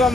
on the